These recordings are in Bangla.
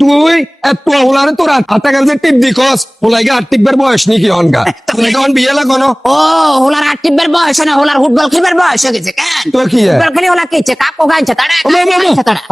তুই এত ওলারে তোর হাতে গেল যে টিপ দি কস? ওলাইগে আর টিপের বয়স নাকি অনকা তুই কেমন বিয়ে লাগানো? ও হোলার আর টিপের বয়স না হোলার ফুটবল খেলবার বয়স হয়ে গেছে কেন? তো কি? ফুটবল খেলে হোলা কিছে কাকো গাইছে তাড়া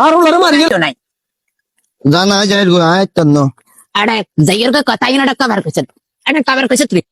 আর ওলারে মারি গেল। নাই। জানা যায় গো আয় তন্ন আরে জাইয়ের কে কথা ইনাটা কভার করছে। আরে কভার করছে তুই।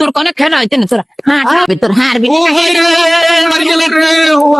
তোর কোনে খেলা হইতে না তোরা হ্যাঁ ভিতর হ্যাঁ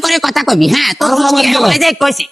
করে কথা কবি হ্যাঁ? তোর। কইছি।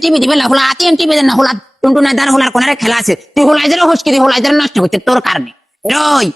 টিভি দিবে না হোলা আতিয়ান টিভি দেন না হোলা টুনটু না দার হোলার কোনারে খেলা আছে। তুই হোলাই যারা হোস্কি হোলাই যারা নষ্ট করছে তোর কারণে। রই।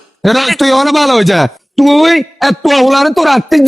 তুই অনেক ভালো হয়ে যা তুই এত ওলারে তোর আর্থিক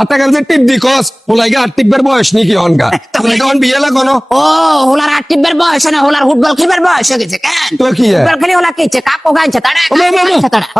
আতা গেল যে টিপ দি কস ওলাইগে আর টিপের বয়স নাকি অনকা তুই কেমন বিয়ে লাগানো। ও হোলার আর টিপের বয়স না হোলার ফুটবল খেলবার বয়স হয়ে গেছে কেন তো কি? ফুটবল খেলে হোলা কিছে কাকো গাইছে তাড়া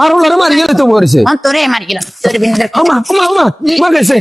আর মারি গেলে তো মরেছে। অন তোরে মারি গেলাম তোর বিন্দর ওমা ওমা ওমা মা গেছে।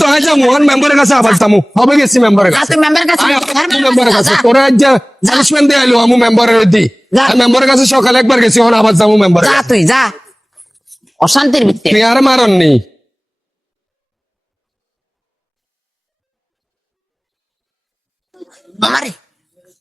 তো আজ মোহন মেম্বারের কাছে আবার তামু হবে গেছি মেম্বারের যা কাছে। কাছে মেম্বারের কাছে। তোরা আজ পানিশমেন্ট দিয়ে আমু মেম্বারের দি। যা। মেম্বারের কাছে সকালে একবার গেছি এখন আবার যাব মেম্বারের যা তুই যা। অশান্তির ভিত্তি আর আমারে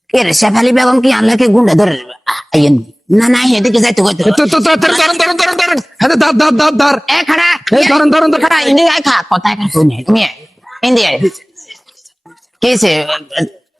কে শেফালি বেগম কি আনলে কি গুন্ডা ধরে আইয়েন না না হেদিকে যাইতে কইতে তো তো তো ধরন ধরন ধরন ধরন হ্যাঁ দাঁত দাঁত দাঁত দাঁত এ খাড়া এই ধরেন, ধরেন, ধরেন। খাড়া ইন্দি আই খা কথা খা শুনে তুমি ইন্দি আই কেসে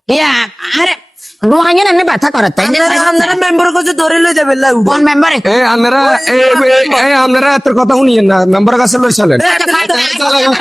ইয়া আরে রোহাঙ্গে না ব্যথা করে তাই আপনারা মেম্বার কাছে ধরে লই যাবে লাগু কোন মেম্বার এ? আপনারা এ এ আপনারা এত কথা শুনিয়েন না কাছে লই চলেন। এমন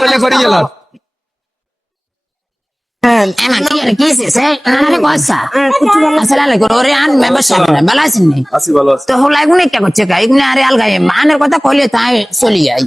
কথা কইলে তাই চলি যাই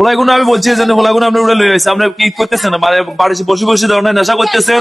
ওলাগুলো আমি বলছি যে ওলাগুলো আপনি উড়ে লয়ে গেছে। আপনি কি করতেছেন? মানে বাড়িতে বসে বসে ধরনের নেশা করতেছেন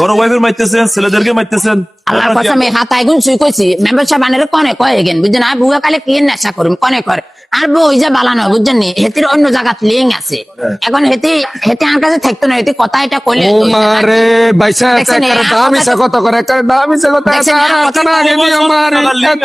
বড় ওয়াইফের মারতেছেন ছেলেদেরকে মারতেছেন। আল্লাহর কসম আমি আইগুন গুন সুই কইছি সাহেব আনের কোনে কয় এগেন বুঝছেন? আর বুয়া কালে কি নেশা করুম? কনে করে। আর বউ যা বালানো বুঝছেন নি? হেতির অন্য জায়গাত লিঙ্ক আছে। এখন হেতি হেতি আমার কাছে থাকতো না হেতি কথা এটা কইলে ও মারে বাইসা একটা দাম ইসা কত করে? একটা দাম ইসা কত আর এই আতনা আগে দিয়ে মারে বললেন।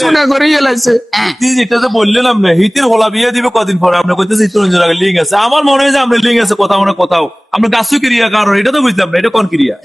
শুনে করে গেলাইছে হ্যাঁ। তুই যেটা যে বললেন আপনি হিতির হোলা বিয়ে দিবে কদিন পরে? আপনি কইতেছে অন্য জায়গায় লিঙ্ক আছে। আমার মনে হয় যে আপনার লিঙ্ক আছে কথা মানে কোথাও। আমরা গাছু ক্রিয়া কারণ এটা তো বুঝলাম না এটা কোন ক্রিয়া?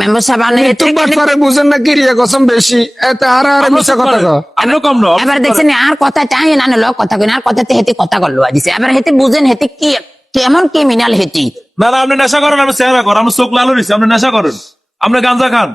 মেম্বারশিপ আনে তুমি বাট করে বুঝেন না কি রিয়া কসম বেশি। এত আর আর মিছা কথা কও আমরা কম না এবার দেখছেন আর কথা চাই না লোক কথা কই না আর কথাতে হেতি কথা করল আজিছে এবার হেতি বুঝেন হেতি কি কেমন ক্রিমিনাল হেতি? না না আপনি নেশা করেন আপনি চেহারা করেন আপনি চোখ লাল হয়েছে আপনি নেশা করেন। আপনি গাঞ্জা খান।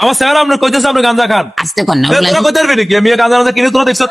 আমার চেহারা আপনি কইতেছে আপনি গাঞ্জা খান। আসতে কর না তোরা কইতে পারবি নাকি? আমি গাঞ্জা গাঞ্জা কিনে তোরা দেখছ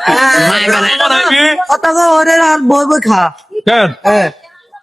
কথা কো ওরে আর বই বই খা। কেন? হ্যাঁ।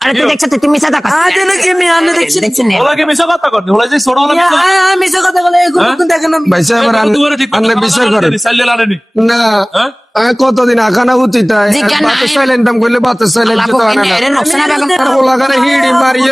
আরে তুই দেখছ তুই মিছা কথা আজ নাকি আমি আনে দেখছি। দেখছেন না? ওলাকে মিশা কথা করনি ওলা যে ছোট ওলা আমি মিছে কথা বলে এগুলো কিন্তু দেখেন আমি। বাইসা এবার আনলে বিচার করে না। হ্যাঁ? কতদিন? আখানা হুতি তাই? জিজ্ঞান না, বাতে সাইলেন্টাম করলে বাতে সাইলেন্ট না ওলা হিড়ি মারিয়ে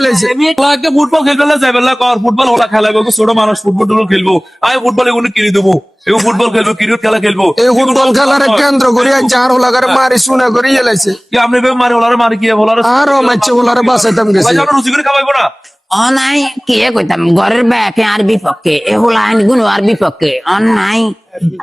ওলাকে ফুটবল খেলবে না যাবে কর ফুটবল ওলা খেলাবে ছোট মানুষ ফুটবল টুটবল খেলব। আমি ফুটবল এগুলো কিনে দেবো। এগুলো ফুটবল খেলব ক্রিকেট খেলা খেলব। এই ফুটবল খেলার কেন্দ্র করে চার ওলা করে মারি শুনে করে লাইছে কি আপনি ভেবে মারি ওলারে মারি কি ওলারে আরও মারছে ওলারে বাসাইতাম গেছে। ভাই আমরা রুচি করে খাওয়াইবো না? ও নাই কি এ কইতাম ঘরের ব্যাকে আর বিপক্ষে এ হলো গুণ আর বিপক্ষে অন নাই।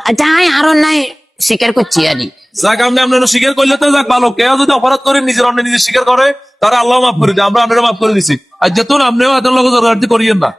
আচ্ছা আরও নাই। স্বীকার করছি আরই। যাক আপনি আপনার স্বীকার করলে তো যাক ভালো। কেউ যদি অপরাধ করে নিজের অন্য নিজে স্বীকার করে তারা আল্লাহ মাফ করে দেয় আমরা আপনারা মাফ করে দিছি। আর যেতন আপনিও হাতের লোক জোগাড়ি করিয়েন না।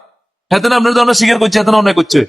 হাতেন আপনার জন্য স্বীকার করছে হাতেন অন্যায় করছে।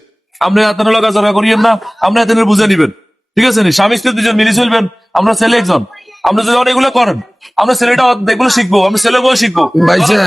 আপনি হাতের লোক জোগাড় করিয়েন না। আপনি হাতেন বুঝে নিবেন। ঠিক আছে স্বামী স্ত্রী দুজন মিলে চলবেন। আমরা ছেলে একজন। আপনি যদি অনেকগুলো করেন আমরা ছেলেটা এগুলো শিখব আমরা ছেলে বউ শিখব।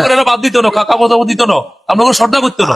আমরা বাদ দিত না কাকা কথা দিত না আমরা কোনো শ্রদ্ধা করতো না।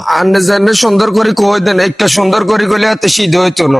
সুন্দর করে কই দেন একটা সুন্দর করে কইলে এত সিদ্ধ হইতো না।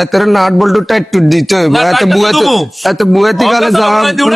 এত নাট বল্টু টাইট টুট দিতে হইব। এত বুয়েতে এত বুয়েতে গেলে যা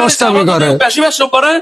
নষ্টামি করে।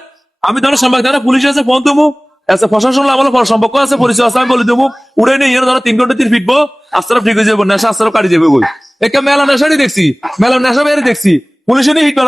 আমি ধরো সম্পর্ক ধরো পুলিশ আছে ফোন দেবো আচ্ছা প্রশাসন আমার পর সম্পর্ক আছে পরিচয় আছে আমি বলে দেবো। উড়ে নিয়ে ধরো তিন ঘণ্টা তিন ফিটবো আস্তারা ঠিক হয়ে যাব নেশা আস্তারা কাটি যাবে বই একটা মেলা নেশারই দেখছি মেলা নেশা বেড়ে দেখছি। পুলিশে নিয়ে হিট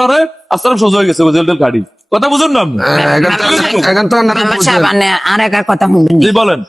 আস্তারা সোজা হয়ে গেছে জেল টেল গাড়ি। কথা বুঝুন না আপনি। সাহেব আনে আর একার কথা শুনবেন বলেন।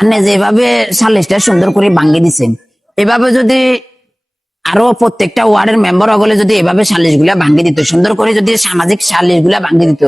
আপনি যেভাবে সালিশটা সুন্দর করে ভাঙ্গি দিছেন এভাবে যদি আরও প্রত্যেকটা ওয়ার্ডের মেম্বার হলে যদি এভাবে সালিশগুলা ভাঙ্গি দিত, সুন্দর করে যদি সামাজিক সালিশগুলা ভাঙ্গি দিত,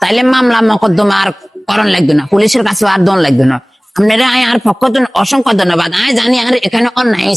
তাইলে মামলা মকদ্দমা আর করণ লাগতো না, পুলিশের কাছে আর দন লাগতো না। আপনারা আয় আর পক্ষ অসংখ্য ধন্যবাদ। আমি জানি আর এখানে অন্যায়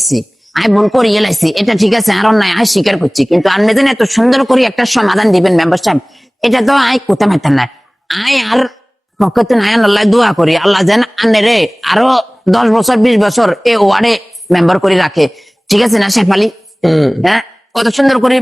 ভুল করে এলাইছি এটা ঠিক আছে, আর অন্যায় স্বীকার করছি, কিন্তু আপনি এত সুন্দর করে একটা সমাধান দিবেন মেম্বার সাহেব, এটা তো আই কোথা মাইতাম না। আই আর নাই আল্লাহ দোয়া করি, আল্লাহ আরও দশ বছর, বিশ বছর এ ওয়ার্ডে মেম্বার করে রাখে। ঠিক আছে না, শেফালি? হ্যাঁ? কত সুন্দর করে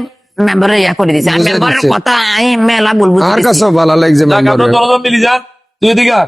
মেম্বার ইয়া করে দিছে। মেম্বারের কথা আমি মেলা বলব আর কাছে ভালো লাগছে মেম্বারের। আমরা মিলি যান। তুই এদিকে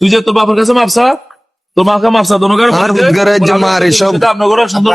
তুই যে তোর বাবার কাছে মাপসা তোর মাকে মাপসা দোনো করে আর যে মার এসব। আপনার ঘরে সুন্দর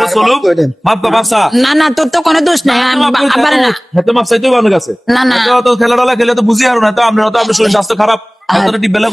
মাপকা মাপসা। না না তোর তো কোনো দোষ নাই। আমি আবার না। হাতে মাপসাই তো আপনার কাছে। না, না। তো খেলা টেলা খেলে তো বুঝি আর না তো আপনার তো আপনার শরীর স্বাস্থ্য খারাপ।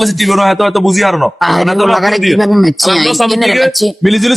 বসে টিপে না হয়তো হয়তো বুঝি আর না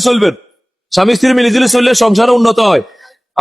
চলবেন। স্বামী স্ত্রী মিলিজুলি চললে সংসার উন্নত হয়।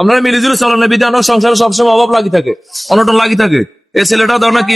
আপনারা মিলিজুলি চলেন বিধান সংসারে সবসময় অভাব লাগি থাকে অনটন লাগি থাকে। এই ছেলেটা ধর না কি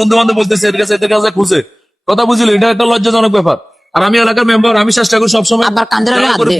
বন্ধু বান্ধব বলতেছে এর কাছে এদের কাছে খুঁজে। কথা বুঝলি এটা একটা লজ্জাজনক ব্যাপার। আর আমি এলাকার মেম্বার আমি চেষ্টা করি সবসময়।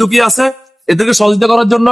দুঃখী আছে এদেরকে সহযোগিতা করার জন্য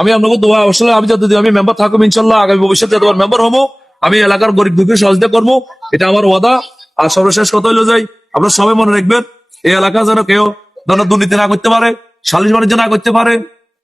আমি আপনাকে দোয়া আসলে আমি যতদিন আমি মেম্বার থাকব ইনশাল্লাহ আগামী ভবিষ্যতে যতবার মেম্বার হব আমি এলাকার গরিব দুঃখীর সহযোগিতা করব এটা আমার ওয়াদা। আর সর্বশেষ কথা হইল যাই আপনারা সবাই মনে রাখবেন এই এলাকা যেন কেউ ধরো দুর্নীতি না করতে পারে সালিশ বাণিজ্য না করতে পারে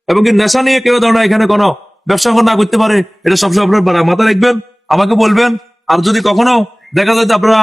এবং কি নেশা নিয়ে কেউ ধরো এখানে কোনো ব্যবসা না করতে পারে এটা সবসময় আপনার মাথায় রাখবেন আমাকে বলবেন। আর যদি কখনো দেখা যায় যে আপনারা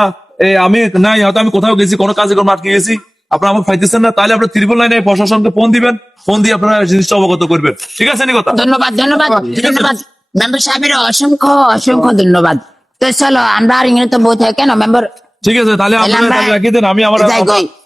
আমি নাই হয়তো আমি কোথাও গেছি কোনো কাজে কোনো আটকে গেছি আপনারা আমাকে পাইতেছেন না তাহলে আপনার ত্রিপল লাইনে প্রশাসনকে ফোন দিবেন ফোন দিয়ে আপনারা জিনিসটা অবগত করবেন। ঠিক আছে নি কথা? ধন্যবাদ ধন্যবাদ ধন্যবাদ। মেম্বার সাহেবের অসংখ্য অসংখ্য ধন্যবাদ। তো চলো আমরা আর ইংরেজি তো বই থাকে কেন মেম্বার ঠিক আছে তাহলে আপনারা রাখিয়ে দেন আমি আমার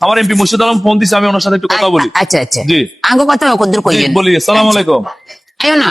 আমার এমপি মুর্শিদ আলম ফোন দিছে আমি ওনার সাথে একটু কথা বলি। আচ্ছা আচ্ছা। জি। আঙ্গ কথা কদ্দুর বলি আসসালামু আলাইকুম। আয়ো না